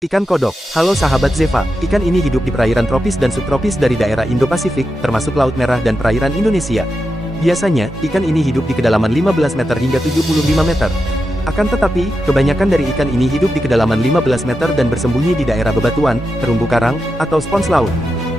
Ikan kodok. Halo sahabat Zeva, ikan ini hidup di perairan tropis dan subtropis dari daerah Indo-Pasifik, termasuk Laut Merah dan perairan Indonesia. Biasanya, ikan ini hidup di kedalaman 15 meter hingga 75 meter. Akan tetapi, kebanyakan dari ikan ini hidup di kedalaman 15 meter dan bersembunyi di daerah bebatuan, terumbu karang, atau spons laut.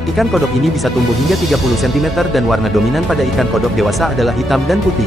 Ikan kodok ini bisa tumbuh hingga 30 cm dan warna dominan pada ikan kodok dewasa adalah hitam dan putih.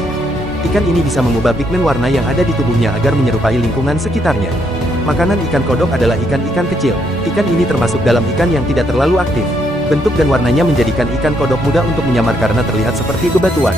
Ikan ini bisa mengubah pigmen warna yang ada di tubuhnya agar menyerupai lingkungan sekitarnya. Makanan ikan kodok adalah ikan-ikan kecil. Ikan ini termasuk dalam ikan yang tidak terlalu aktif. Bentuk dan warnanya menjadikan ikan kodok mudah untuk menyamar karena terlihat seperti bebatuan.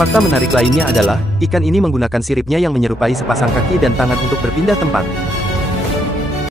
Fakta menarik lainnya adalah, ikan ini menggunakan siripnya yang menyerupai sepasang kaki dan tangan untuk berpindah tempat.